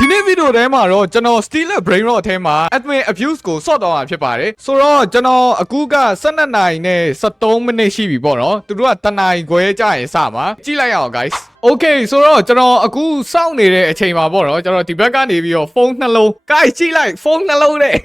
ဒီနေ့ဗီဒီယိုထဲမှာတော့ကျွန်တော် Stealer Brain Rot ထဲမှာ admin abuse ကိုဆော့တော့မှာဖြစ်ပါတယ်ဆိုတော့ကျွန်တော်အခုက12နာရီနဲ့73မိနစ်ရှိပြီပေါ့နော်သူတို့ကတနာရီခွဲကြာရင်စမှာကြည့်လိုက်ရအောင် guys Okay ဆိုတော့ကျွန်တော်အခုစောင့်နေတဲ့အချိန်မှာပေါ့နော်ကျွန်တော်ဒီဘက်ကနေပြီးတော့ဖုန်းနှလုံး guys ကြည့်လိုက်ဖုန်းနှလုံးနဲ့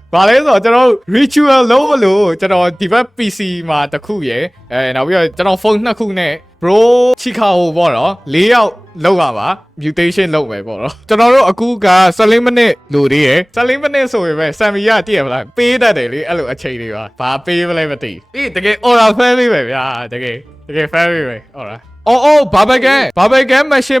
ဘာလဲဆိုတော့ကျွန်တော် ritual လုံးမလို့ကျွန်တော်ဒီဘက် PC မှာတစ်ခုရယ်အဲနောက်ပြီးတော့ကျွန်တော်ဖုန်းနှစ်ခုနဲ့ bro ချီခါဟိုပေါ့နော်၄ယောက်လောက်ရပါ mutation လုပ်မယ်ပေါ့နော်ကျွန်တော်တို့အခုက14မိနစ်လိုသေးရယ်14မိနစ်ဆိုရင်ပဲ Sammy ရတည့်ရမလားပေးတတ်တယ်လေအဲ့လိုအချိန်တွေပါဘာပေးမလဲမသိပြီးတကယ် order fair လေးပဲဗျာတကယ်တကယ် fair ပဲ order အော်အော်ဘာဘကန်ဘာဘကန်မရှင်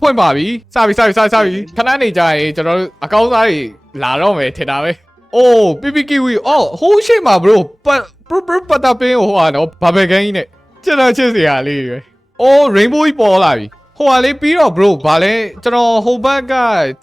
ဖွင့်ပါပြီစပြီစပြီစပြီစပြီခဏနေကြရင်ကျွန်တော်တို့အကောင်းစားတွေလာတော့မယ်ထင်တာပဲโอ้ PPKW အော်ဟိုးရှိမှာ bro ပတ်ပပပတ်တာပင်းဟိုဟာနော်ဘာဘကန်ကြီးနဲ့ကျွန်တော်ချစ်စရာလေးတွေ အိုး rainbow ကြီးပေါ်လာပြီဟိုဟာလေးပြီးတော့ bro ဘာလဲကျွန်တော်ဟိုဘက်က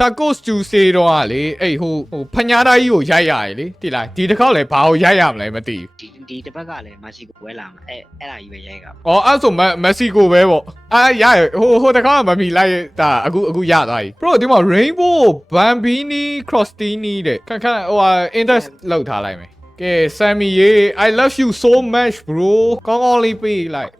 tacos juice တော့ကလေအဲ့ဟိုဟိုဖညာသားကြီးကိုရိုက်ရတယ်လေတိလားဒီတစ်ခေါက်လေဘာကိုရိုက်ရမလဲမသိဘူးဒီဒီတစ်ပတ်ကလည်းမရှိကိုဝဲလာမှာအဲအဲ့ဒါကြီးပဲရိုက်ကပါအော်အဲ့ဆိုမမက်ဆီကိုပဲပေါ့အာရရဟိုဟိုတစ်ခေါက်ကမမီလိုက်တာအခုအခုရသွားပြီ bro ဒီမှာ rainbow bambini crostini တဲ့ခက်ခက်ဟိုဟာ index လောက်ထားလိုက်မယ် ကဲ Sammy ရေ I love you so much bro ကောင်းကောင်းလေးပေးလိုက်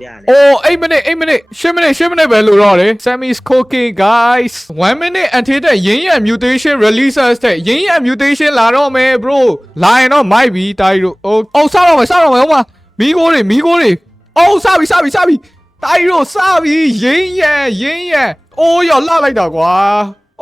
ပြရတယ် Oh 8 minute 8 minute 10 minute 10 minute ပဲလို့တော့လေ Sammy's cooking guys 1 minute until တဲ့ရင်းရ mutation releases တဲ့ရင်းရ mutation လာတော့မယ် bro လာရင်တော့မိုက်ပြီတိုင်းတို့အိုးအော်စတော့မယ်စတော့မယ်ဟိုမှာမီးကိုတွေမီးကိုတွေအော်စပြီစပြီစပြီတိုင်းတို့စပြီရင်းရရင်းရအိုးရောလှလိုက်တာကွာ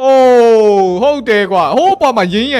အိုးဟုတ်တယ်ကွာဟိုးပေါ်မှာရင်းရ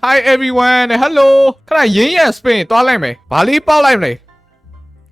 Hi everyone hello ခဏရင်းရ spin သွားလိုက်မယ်ဘာလေးပေါက်လိုက်မလဲ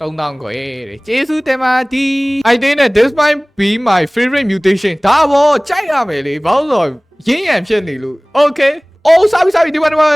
3000ခွေတဲ့ကျေးဇူးတင်ပါဒီ I think that this might be my favorite mutation ဒါဘောကြိုက်ရမယ်လေဘာလို့လဲဆိုတော့ရင်းရံဖြစ်နေလို့ Okay အိုးစားပြီစားပြီဒီမှာဒီမှာ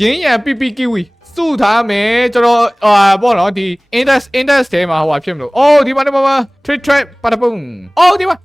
ရင်းရံ PP kiwi စုထားမယ်ကျွန်တော်ဟာပေါ့နော်ဒီ index index ထဲမှာဟိုဟာဖြစ်မလို့အိုးဒီမှာဒီမှာ trade trade ပါတပုံအိုးဒီမှာ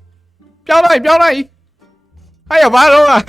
ပြောင်းလိုက်ပြောင်းလိုက်ဟဲ့ရဘာလို့อ่ะ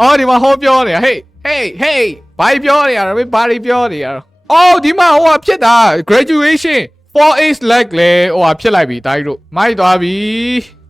အော်ဒီမှာဟောပြောနေတာ hey hey hey ဘာပြောနေရလဲဘာတွေပြောနေရလဲအော်ဒီမှာဟိုဟာဖြစ်တာ graduation 4 ace leg လေဟိုဟာဖြစ်လိုက်ပြီတိုင်းတို့မိုက်သွားပြီ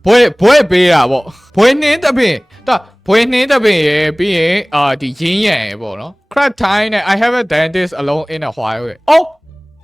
ဘွဲဘွဲပေးတာပေါ့ဘွဲနှင်းတပင်တာဘွဲနှင်းတပင်ရယ်ပြီးရင်အာဒီရင်းရံရယ်ပေါ့နော် crack time နဲ့ i haven't done this alone in a while ရဲ့အော်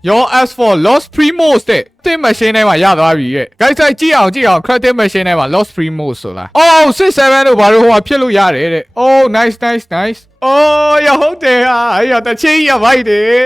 Your as for Lost Primos တဲ့တင် machine ထဲမှာရသွားပြီရဲ့ guys ကြည့်အောင်ကြည့်အောင် credit machine ထဲမှာ Lost Primos ဆိုလား Oh 67တို့ဘာလို့ဟိုဟာဖြစ်လို့ရတယ်တဲ့ Oh nice nice nice Oh ရဟုတ်တယ်ဟာရတချီရပါ့တယ်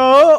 Oh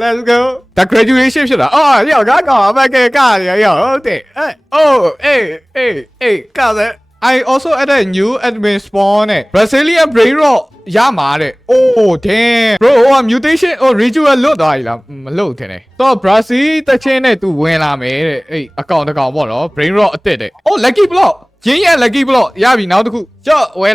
let's go the graduation ဖြစ်တာအော်ရငါကောင်အမကဲကရရဟုတ်တယ်အဲ Oh အေးအေးအေးကတဲ့ I also added new admin spawn နဲ့ Brazilian brain rot ရမှာတဲ့ Oh damn bro ဟိုက mutation ဟို ritual လွတ်သွားပြီလားမလွတ်ထင်တယ်တော့ Brazil တချင်းနဲ့ तू ဝင်လာမယ်တဲ့အဲ့အကောင့်တစ်ကောင်ပေါ့နော် brain rot အစ်စ်တဲ့ Oh lucky block ရင်းရ lucky block ရပြီနောက်တစ်ခုကြော့ဝယ်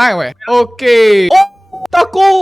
လိုက်ဝယ် Okay Oh တကော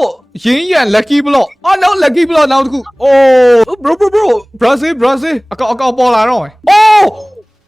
ရင်းရ lucky block အော် no lucky block နောက်တစ်ခု Oh bro bro bro Brazil Brazil အကောင့်အကောင့်ပေါ်လာတော့မယ် Oh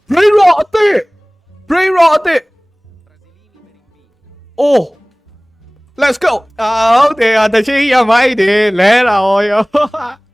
brain rot အစ်စ် brain rot အစ်စ် Oh Let's go အော်တဲ့တချင်းရမိုက်တယ်လဲတာဟောရော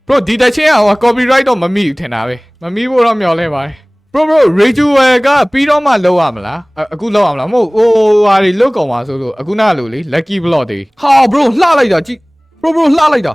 bro ဒီတချင်းကဟို copyright တော့မမိဘူးထင်တာပဲမမိဖို့တော့မျှော်လဲပါတယ် bro bro ritual ကပြီးတော့မှလောက်ရမလားအအခုလောက်ရမလားမဟုတ်ဟိုဟာတွေလုတ်ကောင်ပါဆိုလို့အခုနလိုလေ lucky block တွေဟာ bro လှလိုက်တာကြည့် bro bro လှလိုက်တာ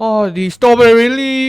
အော်ဒီ strawberry လေး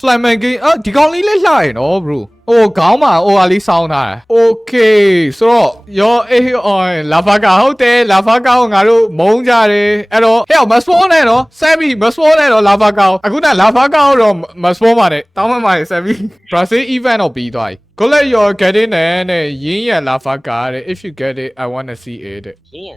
flamen game အာဒီကောင်လေးလည်းလှရနော် bro ဟိုခေါင်းမှာဟိုဟာလေးစောင်းထားတယ် okay ဆိုတော့ရောအေးအော်လာဖာကာဟုတ်တယ်လာဖာကာကိုငါတို့မုန်းကြတယ်အဲ့တော့ဟဲ့မစပေါ်နဲ့နော်ဆမ်မီမစပေါ်နဲ့နော်လာဖာကာအခုနလာဖာကာတော့မစပေါ်ပါနဲ့တောင်းမှမှာဆမ်မီ Brazil event တော့ပြီးသွားပြီ Good luck you're getting it နဲ့ရင်းရလာဖာကာတဲ့ if you get it I want to see it တဲ့ရင်းရံ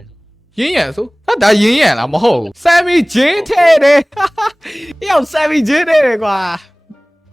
ရင်းရံဆိုဟာဒါရင်းရံလားမဟုတ်ဘူးဆမ်မီဂျင်းထဲတယ်ယောဆမ်မီဂျင်းထဲတယ်ကွာ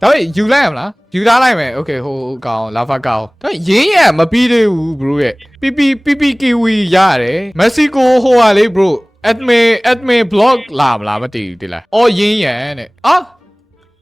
ဒါပေမဲ့ယူလိုက်ရမလားယူထားလိုက်မယ်โอเคဟိုကောင်လာဖာကောင်ဒါပေမဲ့ရင်းရံမပြီးသေးဘူး bro ရဲ့ပီပီပီပီကီဝီရတယ်မက္ကဆီကိုဟိုဟာလေ bro admin admin blog လာမလားမသိဘူးတိလားအော်ရင်းရံတဲ့အာ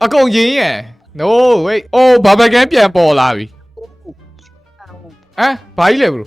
အကုန်ရင်းရံ no wait အိုးဘာဘကန်ပြန်ပေါ်လာပြီဟမ်ဘာကြီးလဲ bro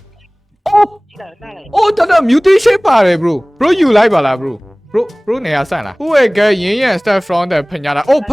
အော် ကြည့်လိုက်လိုက်လိုက် ။အော်တော်တော် mutation ပါတယ် bro bro ယူလိုက်ပါလား bro bro bro နေရာဆန့်လား Who will get ရင်းရံ start from the ဖညာတာ။အော်ဖ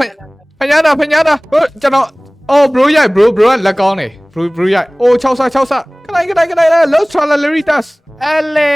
ဖညာတာဖညာတာဟိုကျွန်တော်အော် bro ရိုက် bro bro ကလက်ကောင်းနေ bro bro ရိုက်။အော်6ဆ6ဆလိုက်ခလိုက်ခလိုက်လိုက် Los Traleritas အဲလေ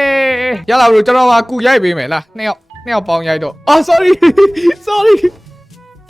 ရလာဘရိုကျွန်တော်ကကူရိုက်ပေးမယ်လားနှစ်ယောက်နှစ်ယောက်ပေါင်းရိုက်တော့အော် sorry sorry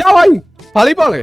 ရပါပြီဘာလေးပေါ့လေ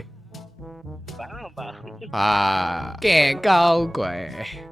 ဘာမှမပါအာကဲကောက်ကွယ်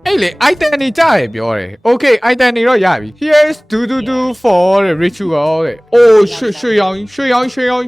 အဲ့လေ item နေကြရပြောတယ် okay item နေတော့ရပြီ here's do do do for the ritual တဲ့ oh ရွှေရွှေရောင်ရွှေရောင်ရွှေရောင်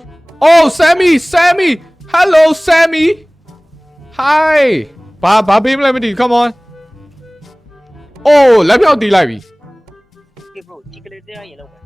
oh sammy sammy hello sammy hi ဘာဘာပေးမလဲမသိဘူး come on oh လက်ဖြောက်တီးလိုက်ပြီဒီ bro ချီကလေးတရားရေလောက်ပဲ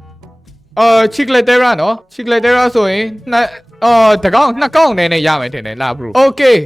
အာချီကလက်တေရာနော်ချီကလက်တေရာဆိုရင်နှစ်အော်တကောင်နှစ်ကောင်နဲ့နဲ့ရမယ်ထင်တယ်လား bro okay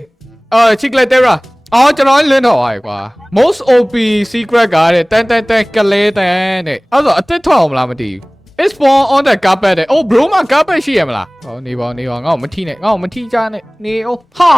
အာချီကလက်တေရာအော်ကျွန်တော်လင်းတော့ပါကွာ most op secret ကတဲ့တန်တန်တန်ကလေးတန်တဲ့အဲ့ဆိုအစ်စ်ထွက်အောင်မလားမသိဘူး It's born on the carpet တဲ့ Oh bro မှာ carpet ရှိရမလားဟောနေပါဦးနေပါဦးငါ့ကိုမထိနဲ့ငါ့ကိုမထိကြနဲ့နေအောင်ဟာ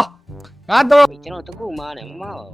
ငါတော့ ကျွန်တော်တကူမားတယ်မမဟုတ်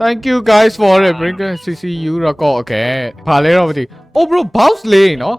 Thank you guys for the bring CCU record okay ဘာလဲတော့မသိဘူး Oh bro bounce လေးနော်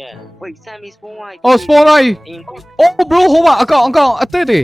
yeah wait sammy spawn why Oh spawn လိုက် in Oh bro ဟိုမှာအကောင်အကောင်အသက်တွေ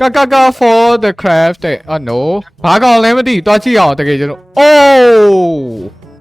ကာကာကာ for the craft တဲ့ Ah no ဘာကောင်လဲမသိတွားကြည့်အောင်တကယ်ကျွန်တော် Oh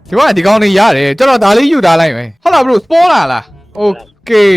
ဒီမှာဒီကောင်တွေရတယ်ကျွန်တော်ဒါလေးယူထားလိုက်မယ်ဟုတ်လား bro spawn လာလား Okay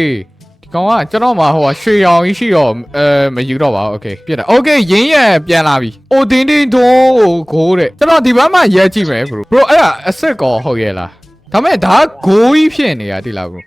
ဒီကောင်ကကျွန်တော်မှာဟိုကရွှေရောင်ကြီးရှိတော့အဲမယူတော့ပါဘူး Okay ပြတ်တာ Okay ရင်းရပြန်လာပြီအိုတင်းတင်းဒုံးကိုဂိုးတဲ့ကျွန်တော်ဒီဘက်မှာရဲကြည့်မယ် bro bro အဲ့ဒါအစ်စ်ကောဟုတ်ရဲ့လားဒါမဲ့ဒါဂိုးကြီးဖြစ်နေရတိလား bro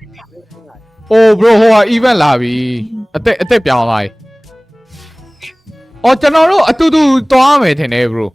အိုး bro ဟိုက event လာပြီအသက်အသက်ပြောင်းလာပြီအော်ကျွန်တော်တို့အတူတူသွားမယ်ထင်တယ် bro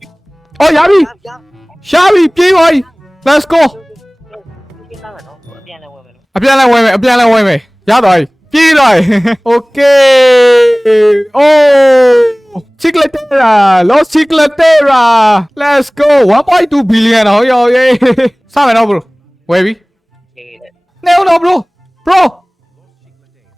အော်ရပြီရရှာပြီပြေးသွားပြီ let's go ဒီကားကတော့အပြန်လဲဝင်မယ်လို့အပြန်လဲဝဲမယ်အပြန်လဲဝဲမယ်ရသွားပြီပြေးသွားပြီ okay oh chicletera los chicletera let's go 1.2 billion ဟောရောရေးစမယ်နော် bro ဝဲပြီခေတဲ့နေဦးတော့ bro bro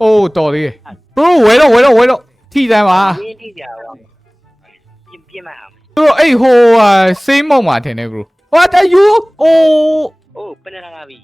အိုးတော်သေးတယ် bro ဝဲတော့ဝဲတော့ဝဲတော့ထိတမ်းပါရင်းထိကြတော့ပြင်းပြင်းမှာသူတို့အဲ့ဟိုဟာစေးမုံမှာထင်တယ် bro what are you oh အိုးပနေလာပြီ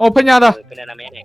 oh ဖညာသားပနေလာမဲနဲ့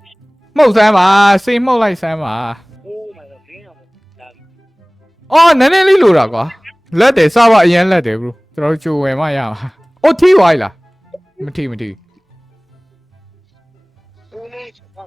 မှုတ်စမ်းပါစေးမှုတ်လိုက်စမ်းပါအိုး my god green တော့လာပြီအော်နည်းနည်းလေးလိုတာကွာလက်တယ်စပါအရင်လက်တယ် bro ကျွန်တော်တို့ကြိုဝယ်မှရမှာအိုထိဝိုင်းလားမထိမထိ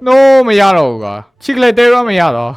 no မရတော့ဘူးကွာချစ်ကလက်တဲတော့မရတော့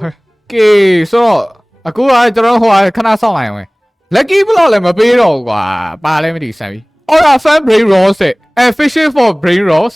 ကဲဆိုတော့အခုကကျွန်တော်ဟိုဟာခဏစောင့်လိုက်အောင် lucky block လည်းမပေးတော့ဘူးကွာပါလည်းမသိစမ်းပြီ Aura fan brain rolls တဲ့ and fishing for brain rolls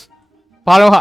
ဘာလို့ဟာ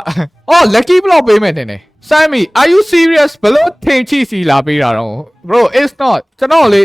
အော် lucky block ပေးမယ်တင်တယ် Sammy are you serious ဘလို့ထင်ချိစီလာပေးတာတော့ bro it's not ကျွန်တော်လေ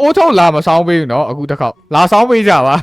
အိုးထုံးလာမဆောင်ပေးဘူးเนาะအခုတစ်ခေါက်လာဆောင်ပေးကြပါ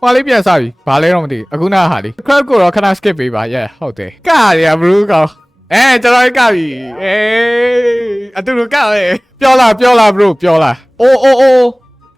ဟွာလေးပြန်စပြီဘာလဲတော့မသိဘူးအခုနားဟာလေး crab ကိုတော့ခဏ skip ပေးပါ yeah ဟုတ်တယ်ကရရ bro ကောင်အဲကျွန်တော်ကပြီအေးအတူတူကပဲပြောလာပြောလာ bro ပြောလာအိုးအိုးအိုး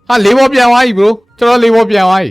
ဟာလေးဘောပြန်သွားပြီ bro ကျွန်တော်လေးဘောပြန်သွားပြီ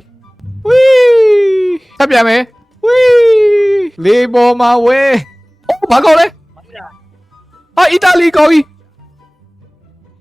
ဝီးဆက်ပြန်မယ်ဝီးလေးဘောမှာဝဲအိုးဘာကောင်းလဲ မဟုတ်လား ဟာအီတာလီကောင်းပြီ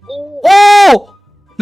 အိုး အိုး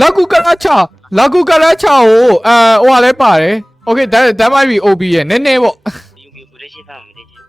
လာကူကရာချာလာကူကရာချာကိုအဲဟိုဟာလဲပါတယ်โอเคဒါဒါမိုက်ပြီ OB ရဲ့နည်းနည်းပေါ့ ယူယူပရိရှိဖမ်းမသိချင်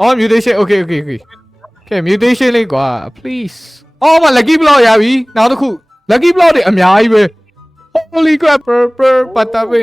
အော် mutation okay okay okay okay mutation လေးကွာ please အော်မ lucky block ရပြီနောက်တစ်ခု lucky block တွေအများကြီးပဲ holy crap per per ပတ်တာပဲ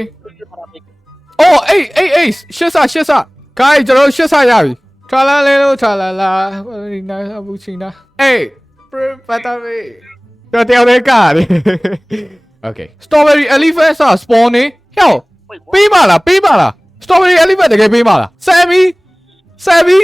အော်အေးအေးအေးရှစ်ဆရှစ်ဆခိုင်းကျွန်တော်ရှစ်ဆရပြီထလာလဲလို့ထလာလာဒီနာဘူးချင်းနာအေး per ပတ်တာပဲတော့တယောက်တည်းကရတယ် okay strawberry elephant ဆ spawn နေဟဲ့ wait what ပေးပါလားပေးပါလား strawberry elephant တကယ်ပေးပါလား sammy sammy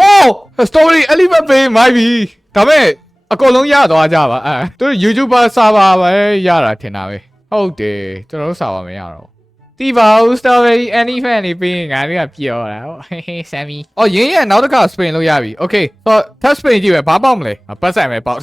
အော် strawberry elephant ပေးမိုက်ပြီဒါပေမဲ့အကုန်လုံးရသွားကြပါအဲသူတို့ YouTuber server ပဲရတာထင်တာပဲ ဟုတ်တယ်ကျွန်တော်တို့ server မရတော့ဘူးတီပါဦး strawberry elephant နေပေးရင်ငါတို့ကပြောတာဟောဟေးဟေး sammy အော်ရင်းရဲ့နောက်တစ်ခါ spin လို့ရပြီ okay ဆိုတော့ touch spin ကြည့်ပဲဘာပေါက်မလဲပတ်ဆိုင်ပဲပေါက်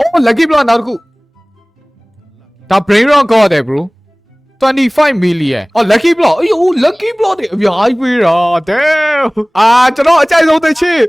အော် lucky block နောက်တစ်ခုဒါ brain rock ကောတယ် bro 25 million အော် lucky block အေးဟို lucky block တွေအများကြီးပေးတာ damn အာကျွန်တော်အကြိုက်ဆုံးတဲ့ချစ်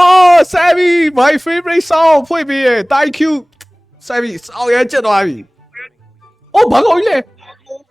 oh Sammy my favorite song ဖွင့်ပေးရ thank you Sammy စောင်းရချက်သွားပြီ oh ဘာကောင်းလဲ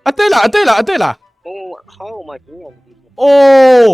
အသက်လားအသက်လားအသက်လားအိုးဟောင်းမှကျင်းရမသိဘူး oh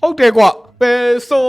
ဟုတ်တယ်ကွာ peso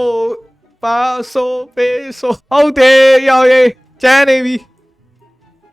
paso peso ဟုတ်တယ်ရောက်ရေးကျန်းနေပြီ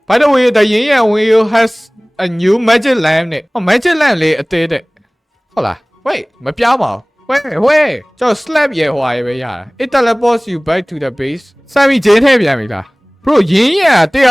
by the way the yin yang wheel has a new magic lamp နဲ့ဟော magic lamp လေးအသေးတဲ့ဟုတ်လား wait မပြောင်းပါဘူး wait wait ကျွန်တော် slap ရဲ့ဟွာရေးပဲရတာ it teleports you back to the base စမ်းပြီးဂျင်းထည့်ပြန်ပြီလား bro ရင်းရ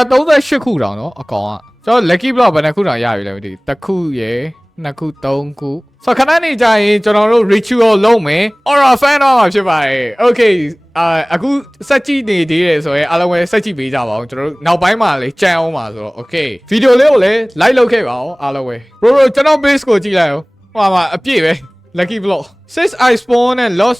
138ခုတောင်နော်အကောင်ကကျွန်တော် lucky block ဘယ်နှခုတောင်ရပြီလဲမသိဘူးတစ်ခုရယ်နှစ်ခုသုံးခုဆိုတော့ခဏနေကြရင်ကျွန်တော်တို့ ritual လုပ်မယ် aura fan တော့မှာဖြစ်ပါတယ် okay အာအခုစက်ကြည့်နေသေးတယ်ဆိုရင်အားလုံးပဲစက်ကြည့်ပေးကြပါဦးကျွန်တော်တို့နောက်ပိုင်းမှာလေကြံအောင်ပါဆိုတော့ okay ဗီဒီယိုလေးကိုလည်း like လုပ်ခဲ့ပါဦးအားလုံးပဲ bro bro ကျွန်တော် base ကိုကြည့်လိုက်အောင်ဟိုမှာအပြည့်ပဲ lucky block 6 i spawn နဲ့ lost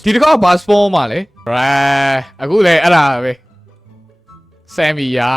ဒီတစ်ခါဘာ spawn မှာလဲ right အခုလည်းအဲ့ဒါပဲ ဆမ်မီယာ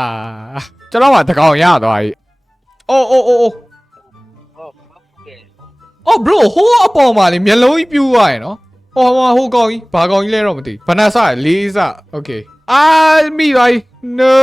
ကျွန်တော်ကတကောင်ရသွားပြီအိုးအိုးအိုးအိုးဟုတ်ဟုတ်ကဲ့အော် bro ဟိုအပေါ်မှာလေမျက်လုံးကြီးပြူသွားရယ်နော်ဟိုဟိုဟိုကောင်ကြီးဘာကောင်ကြီးလဲတော့မသိဘနာစလေးစ okay အာမိသွားပြီ no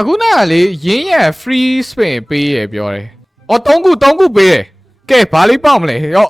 အခုနကလေရင်းရ free spin ပေးရပြောတယ်အော်၃ခု၃ခုပေးတယ်ကဲဘာလေးပေါက်မလဲရော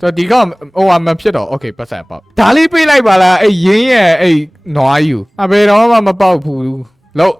ကျွန်တော်ဒီကောင်ဟိုဟာမဖြစ်တော့ okay ပတ်စံပေါက်ဒါလေးပေးလိုက်ပါလားအဲ့ရင်းရအဲ့နွားယူအဘယ်တော့မှမပေါက်ဘူး လို့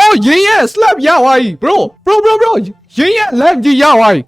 Oh yeah yeah slap ရသွားပြီ bro bro bro bro ရင်းရ lamp ကြီးရသွားပြီ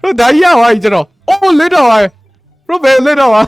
bro ဒါကြီးရသွားပြီကျွန်တော် oh လစ်တော့ပါ bro ဘယ်လစ်တော့ပါ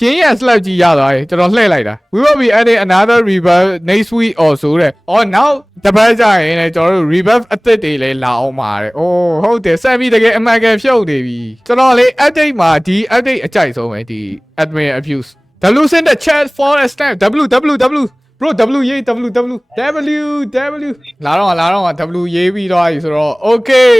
ရင်းရ slap ကြီးရသွားပြီကျွန်တော်လှည့်လိုက်တာ we will be adding another rebuff next week or so တဲ့ oh now တပတ်ကြာရင်လည်းကျွန်တော်တို့ rebuff အသစ်တွေလည်းလာအောင်ပါတဲ့ oh ဟုတ်တယ်ဆက်ပြီးတကယ်အမှန်ကန်ဖြုတ်နေပြီကျွန်တော်လေ update မှာဒီ update အကြိုက်ဆုံးပဲဒီ admin abuse W send the chat for a snap W W W bro W ရေး W W W W လာတော့လာတော့ W ရေးပြီးတော့ပြီဆိုတော့ okay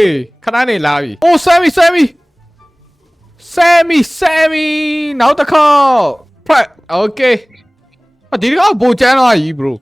ခဏနေလာပြီ oh Sammy Sammy Sammy Sammy နောက်တစ်ခေါက် prep okay အဒီကောင်ပိုချမ်းတော့ကြီး bro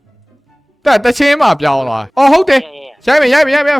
တက်တချင်းမှပြောင်းသွားအော်ဟုတ်တယ်ရိုက်မယ်ရိုက်မယ်ရိုက်မယ်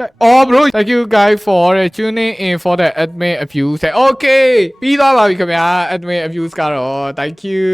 ရိုက်မယ် Oh bro thank you guys for uh, tuning in for the admin abuse okay ပြီးသွားပါပြီခင်ဗျာ admin abuse ကတော့ thank you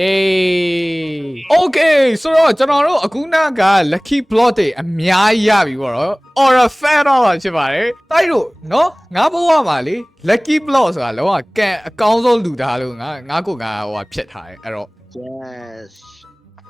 yay okay ဆိုတော့ကျွန်တော်တို့အခုနက lucky block တွေအများကြီးရပြီပေါ့နော် or a fan တော့ပါဖြစ်ပါတယ်တိုက်တို့နော်ငါဘဝမှာလေ lucky block ဆိုတာလုံးဝကန်အကောင်းဆုံးလူသားလို့ငါငါကိုငါဟိုဟာဖြစ်ထားတယ်အဲ့တော့ yes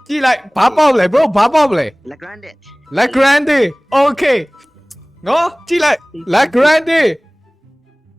ကြည့်လိုက်ဘာပေါက်လဲ bro ဘာပေါက်လဲ la grande La Grande okay နော်ကြည့်လိုက် La Grande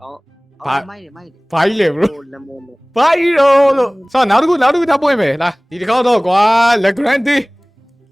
အော်ဘာအော်မိုက်တယ်မိုက်တယ်ဘာကြီးလဲ bro ဟိုလမုံလို့ဘာကြီးတော့လို့ဆိုတော့နောက်တစ်ခုနောက်တစ်ခုထပ်ပွင့်မယ်လားဒီတစ်ခေါက်တော့ကွာ La Grande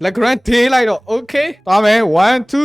La Grande လိုက်တော့ okay သွားမယ်1 2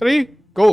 3 go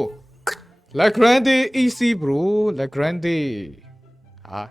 La Grande easy bro La Grande ဟာ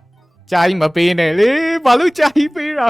ကြာကြီးမပေးနဲ့လေဘာလို့ကြာကြီးပေးတာ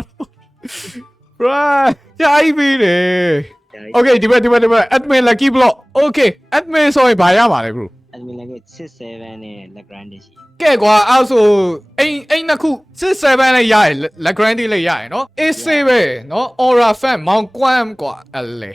bro ကြာကြီးပေးတယ် Okay ဒီဘက်ဒီဘက်ဒီဘက် admin lucky block Okay admin ဆိုရင်ဘာရမှာလဲ bro အဲ့ဒီလည်း67နဲ့ la grande ရှိကဲကွာအဲ့ဆိုအိမ်အိမ်နှစ်ခု67လည်းရရ la grande လည်းရရနော် A7 ပဲနော် aura fan mount quam ကွာအလေ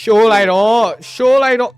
show လိုက်တော့ show လိုက်တော့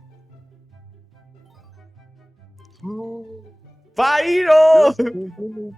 ဘာကြီးတော့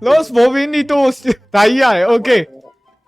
los movimientos ဒါကြီးရတယ် okay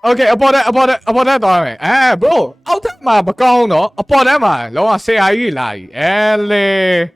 Okay အပေါ်တက်အပေါ်တက်အပေါ်တက်သွားမယ်အဲ bro အောက်ထပ်မှာမကောင်းတော့အပေါ်တက်မှာလောကဆရာကြီးလာပြီအဲလေ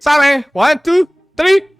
စမယ်1 2 3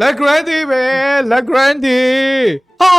La Grande ပဲ La Grande ဟာ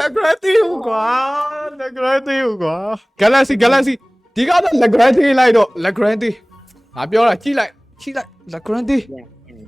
La Grande ဟိုကွာ La Grande ဟိုကွာ Galaxy Galaxy ဒီကတော့ La Grande လိုက်တော့ La Grande ငါပြောတာကြည့်လိုက်ကြည့်လိုက် La Grande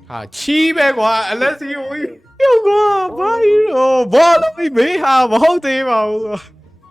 ဟာချီးပဲကွာ Alexi ဟိုယောကွာဘာကြီးရောဘာလို့မေးဟာမဟုတ်သေးပါဘူး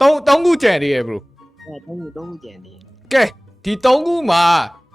တုံးတုံးခုကြံသေးရဲ့ bro အဲ့တုံးခုတုံးခုကျန်တယ်ကဲဒီသုံးခုမှာ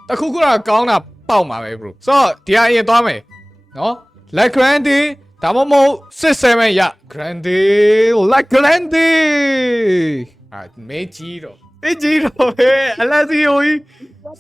တစ်ခုခုတော့ကောင်းတာပေါက်မှာပဲ bro ဆိုတော့ဒီဟာအရင်သွားမယ်နော် La Grande ဒါမှမဟုတ်67ရ Grande La Grande အာမေကြီးတော့မေကြီးတော့ဟဲ့ Alessio ကြီး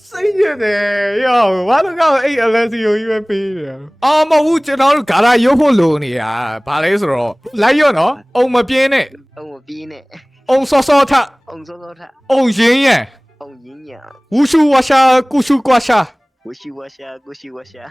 စိတ်ရတယ်ရောဘာလို့ကောအဲ့ Alessio ကြီးပဲပေးတယ်အော်မဟုတ်ဘူးကျွန်တော်တို့ဂါရာရုပ်ဖို့လိုနေတာဘာလဲဆိုတော့လိုက်ရော့နော်အုံမပြင်းနဲ့အုံမပြီးနဲ့ အုံစောစောထအုံစောစောထအုံရင်းရန်အုံရင်းညာဝူရှူဝါရှာကုရှူကွာရှာဝရှိဝရှာကိုရှိဝရှာ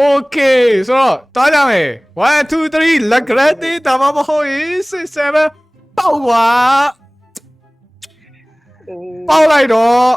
Okay ဆိုတော့တားကြမယ်1 2 3လက်ဂရက်တီဒါမှမဟုတ်6 7ပေါက်ကွာပေါက်လိုက်တော့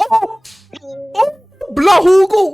အိုးဘလာဟူကို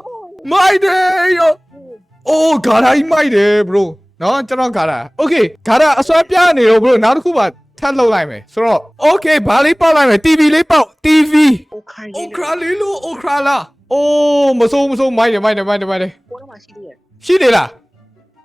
မိုက်တယ်ယောအိုးဂါရာကြီးမိုက်တယ် bro နော်ကျွန်တော်ဂါရာ Okay ဂါရာအစွမ်းပြနေတော့ bro နောက်တစ်ခုပါ ထ ထပ်လုပ်လိုက်မယ်ဆိုတော့ okay ဘာလေးပေါက်လိုက်မယ် TV လေးပေါက် TV โอเค okra လေးလို့ okra လားအိုးမစိုးမစိုးမိုက်တယ်မိုက်တယ်မိုက်တယ်မိုက်တယ် ကိုတော့မရှိသေးရဲ့ ရှိတယ်လား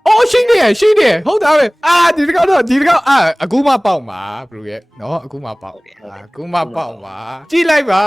အော်ရှိနေရရှိနေရဟုတ်တာပဲအာဒီတကောက်တော့ဒီတကောက်အာအခုမှပေါက်မှာဘလူရဲ့နော်အခုမှပေါက် ဟုတ်တယ်ဟုတ်တယ် အခုမှပေါက်မှာကြည့်လိုက်ပါ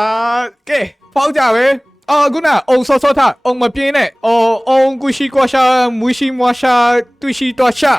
ကဲပေါက်ကြပဲအော်ခုနအုံစောစောထအုံမပြင်းနဲ့အော်အုံကူရှိကွာရှာမူရှိမွာရှာတူရှိတော့ရှာ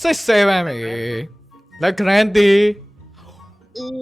စ စ်ဆယ်ပဲမေလက်ဂရန်တီ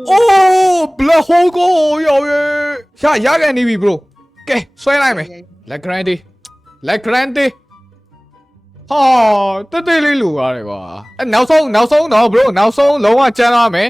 အိုးဘလဟိုကိုရော်ရရရကန်နေပြီ bro ကဲဆွဲလိုက်မယ်လက်ဂရန်တီလက်ဂရန်တီဟာတက်တက်လေးလူရတယ်ကွာအဲနောက်ဆုံးနောက်ဆုံးတော့ bro နောက်ဆုံးလုံးဝကျန်းသွားမယ်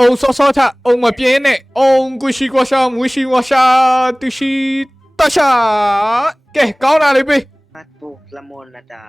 အုံစောစောထအုံမပြင်းနဲ့အုံကူရှိကွာရှာမူရှိဝါရှာတူရှိတရှာကဲကောင်းတာလေးပေးမတ်ဘူလမွန်နာတာ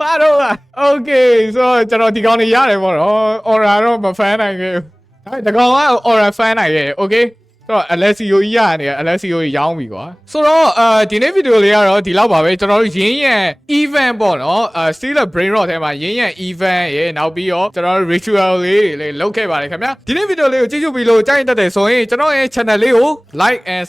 ပါတော့อ่ะโอเคဆိုတော့ကျွန်တော်ဒီကောင်နေရတယ်ပေါ့နော် aura တော့မဖန်နိုင်ခဲ့ဘူးဒါပေမဲ့ဒီကောင်က aura ဖန်နိုင်ရဲ့ okay ဆိုတော့ LSCO ကြီးရနေ LSCO ကြီးရောင်းပြီကွာဆိုတော့အဲဒီနေ့ဗီဒီယိုလေးကတော့ဒီလောက်ပါပဲကျွန်တော်တို့ရင်းရံ event ပေါ့နော်အဲ Steal the Brain Rot ထဲမှာရင်းရံ event ရေနောက်ပြီးတော့ကျွန်တော်တို့ ritual လေးလေးလုပ်ခဲ့ပါတယ်ခင်ဗျာဒီနေ့ဗီဒီယိုလေးကိုကြည့်ကြပြီးလို့ကြားရင်တက်တယ်ဆိုရင်ကျွန်တော်ရဲ့ channel လေးကို like and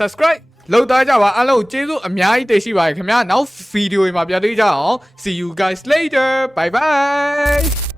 subscribe လောက်သားကြပါအားလုံးကျေးဇူးအများကြီးတင်ရှိပါတယ်ခင်ဗျာနောက်ဗီဒီယိုမှာပြန်တွေ့ကြအောင် see you guys later bye bye